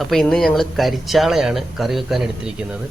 അപ്പോൾ ഇന്ന് ഞങ്ങൾ കരിച്ചാളയാണ് കറി വെക്കാൻ എടുത്തിരിക്കുന്നത്.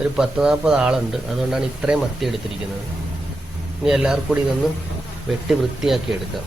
ഒരു പത്ത് നാൽപ്പത് ആളുണ്ട്. അതുകൊണ്ടാണ് ഇത്രയും മത്തി എടുത്തിരിക്കുന്നത്. ഇനി എല്ലാവർക്കും കൂടി ഇതൊന്ന് വെട്ടി വൃത്തിയാക്കി എടുക്കാം.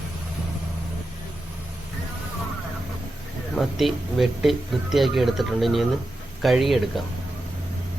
മത്തി വെട്ടി വൃത്തിയാക്കി എടുത്തിട്ടുണ്ട്. ഇനി ഒന്ന് കഴുകിയെടുക്കാം.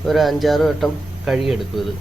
ഒരു അഞ്ചാറ് വട്ടം കഴുകിയെടുക്കും ഇത്.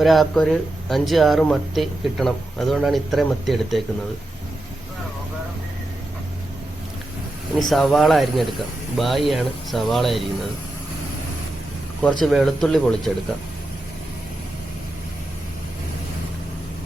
ഒരാൾക്കൊരു അഞ്ച് ആറ് മത്തി കിട്ടണം. അതുകൊണ്ടാണ് ഇത്രയും മത്തി എടുത്തേക്കുന്നത്. ഇനി സവാള അരിഞ്ഞെടുക്കാം. ബായിയാണ് സവാള അരിയുന്നത്. കുറച്ച് വെളുത്തുള്ളി പൊളിച്ചെടുക്കാം.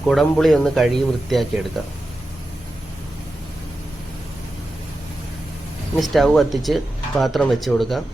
കുടംപുളി ഒന്ന് കഴുകി വൃത്തിയാക്കി എടുക്കാം ഇനി സ്റ്റൗ കത്തിച്ച് പാത്രം വെച്ച് കൊടുക്കാം.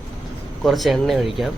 കുറച്ച് എണ്ണ ഒഴിക്കാം.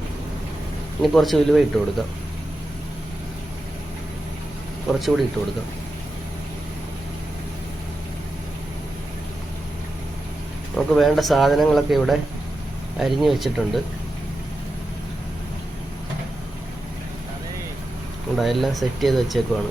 ഇനി കുറച്ച് ഉലുവ ഇട്ട് കൊടുക്കാം. കുറച്ചുകൂടി ഇട്ട് കൊടുക്കാം. നമുക്ക് വേണ്ട സാധനങ്ങളൊക്കെ ഇവിടെ അരിഞ്ഞു വെച്ചിട്ടുണ്ട്. എല്ലാം സെറ്റ് ചെയ്ത് വെച്ചേക്കുവാണ്.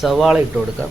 സവാള ഇട്ട് കൊടുക്കാം.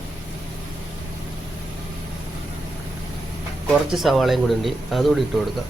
കുറച്ച് സവാളയും കൂടി ഉണ്ട്. അതുകൂടി ഇട്ട് കൊടുക്കാം.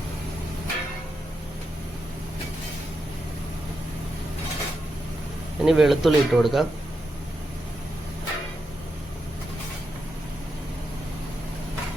ഇനി വെളുത്തുള്ളി ഇട്ട് കൊടുക്കാം.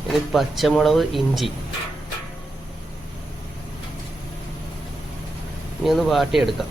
ഇനി പച്ചമുളക് ഇഞ്ചി. ഇനി ഒന്ന് വാട്ടിയെടുക്കാം.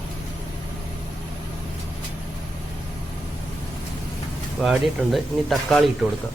വാടിയിട്ടുണ്ട്. ഇനി തക്കാളി ഇട്ട് കൊടുക്കാം.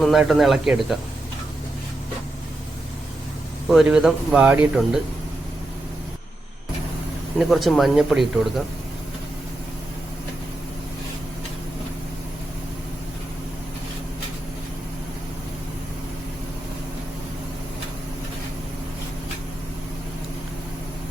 നന്നായിട്ടൊന്ന് ഇളക്കിയെടുക്കാം. ഇപ്പോൾ ഒരുവിധം വാടിയിട്ടുണ്ട്. ഇനി കുറച്ച് മഞ്ഞപ്പൊടി ഇട്ട് കൊടുക്കാം.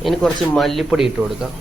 ഇനി കുറച്ച് മല്ലിപ്പൊടി ഇട്ട് കൊടുക്കാം.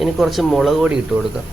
ഇനി കുറച്ച് മുളക് പൊടി ഇട്ട് കൊടുക്കാം.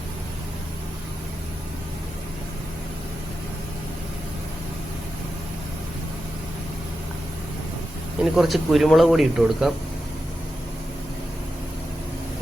ഇനി കുറച്ച് കുരുമുളക് പൊടി ഇട്ട് കൊടുക്കാം.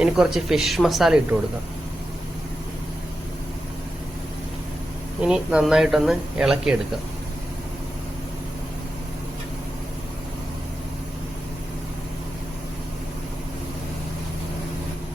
ഇനി കുറച്ച് ഫിഷ് മസാല ഇട്ട് കൊടുക്കാം. ഇനി നന്നായിട്ടൊന്ന് ഇളക്കിയെടുക്കാം.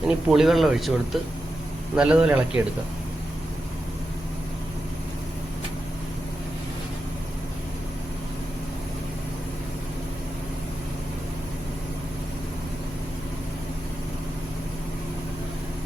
ഇനി പുളിവെള്ളം ഒഴിച്ചു കൊടുത്ത് നല്ലതുപോലെ ഇളക്കിയെടുക്കാം.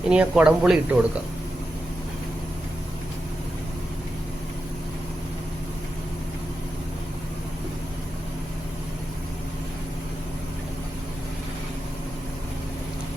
ഇനി ആ കുടംപുളി ഇട്ട് കൊടുക്കാം.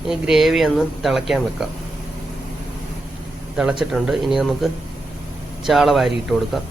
ഇനി ഗ്രേവി ഒന്ന് തിളയ്ക്കാൻ വെക്കാം. തിളച്ചിട്ടുണ്ട്. ഇനി നമുക്ക് ചാള വാരി ഇട്ട് കൊടുക്കാം.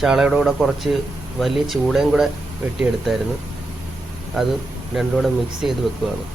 ചാളയുടെ കൂടെ കുറച്ച് വലിയ ചൂടയും കൂടെ വെട്ടിയെടുത്തായിരുന്നു. അത് രണ്ടും കൂടെ മിക്സ് ചെയ്ത് വെക്കുകയാണ്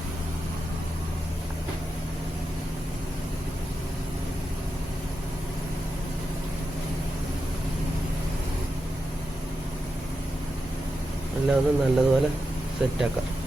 എല്ലാം ഒന്ന് നല്ലതുപോലെ സെറ്റാക്കാം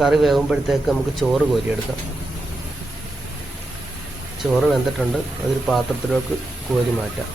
കറി വേകുമ്പോഴത്തേക്ക് നമുക്ക് ചോറ് കോരിയെടുക്കാം. ചോറ് വെന്തിട്ടുണ്ട്. അതൊരു പാത്രത്തിലേക്ക് കോരി മാറ്റാം.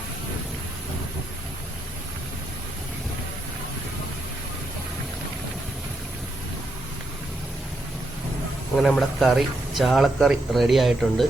അങ്ങനെ നമ്മുടെ കറി ചാളക്കറി റെഡി ആയിട്ടുണ്ട്.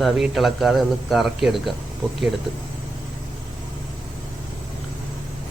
തവിയിട്ടിളക്കാതെ ഒന്ന് കറക്കിയെടുക്കാം പൊക്കിയെടുത്ത്.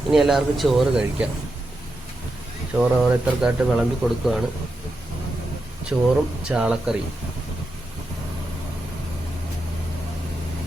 ഇനി എല്ലാവർക്കും ചോറ് കഴിക്കാം. ചോറ് ഓരോരുത്തർക്കായിട്ട് വിളമ്പി കൊടുക്കുകയാണ് ചോറും ചാളക്കറിയും.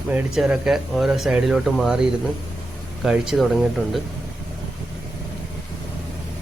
മേടിച്ചവരൊക്കെ ഓരോ സൈഡിലോട്ട് മാറിയിരുന്ന് കഴിച്ചു തുടങ്ങിയിട്ടുണ്ട്.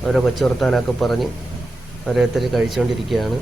ഓരോ കൊച്ചുവർത്താനൊക്കെ പറഞ്ഞ് ഓരോരുത്തർ കഴിച്ചുകൊണ്ടിരിക്കുകയാണ്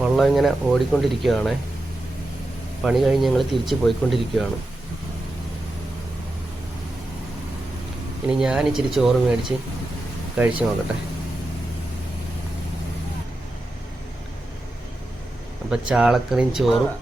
വള്ളം ഇങ്ങനെ ഓടിക്കൊണ്ടിരിക്കുകയാണേ. പണി കഴിഞ്ഞ് ഞങ്ങൾ തിരിച്ച് പോയിക്കൊണ്ടിരിക്കുകയാണ്. ഇനി ഞാൻ ഇച്ചിരി ചോറ് മേടിച്ച് കഴിച്ചു നോക്കട്ടെ. അപ്പൊ ചാളക്കറിയും ചോറും.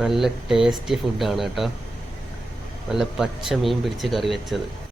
നല്ല ടേസ്റ്റി ഫുഡാണ് കേട്ടോ. നല്ല പച്ച മീൻ പിടിച്ച് കറി വെച്ചത്.